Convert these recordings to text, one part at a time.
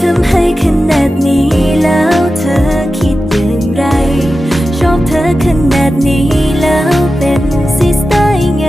ทำให้ขนาดนี้แล้วเธอคิดอย่างไร ชอบเธอขนาดนี้แล้วเป็นซิสเตอร์ยังไง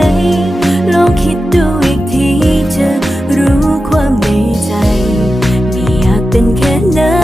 ลองคิดดูอีกทีจะรู้ความในใจ ไม่อยากเป็นแค่นั้น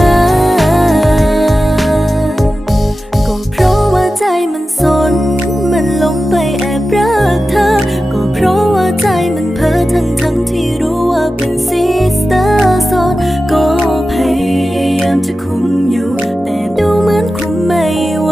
ามจะคุมอยู่ แต่ดูเหมือนคุมไม่ไหว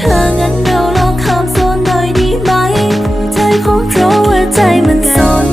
ถ้างั้นเราลองข้ามโซนหน่อยดีไหม ใจของเพราะว่าใจมันสน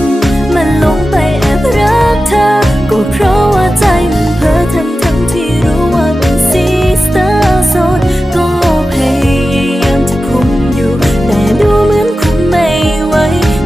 มันลงไปแอบรักเธอ ก็เพราะว่าใจมันเพ้อทั้งทั้งที่รู้ว่าเป็นซีสเตอร์โซนก็พยายามจะคุมอยู่ แต่ดูเหมือนคุมไม่ไหว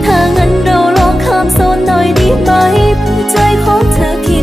ถ้างั้นเราลองข้ามโซนหน่อยดีไหมใจของเธอคิด